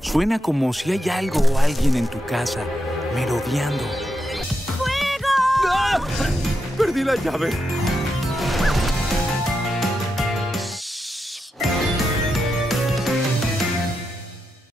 Suena como si hay algo o alguien en tu casa merodeando. ¡Fuego! ¡Ah! Perdí la llave.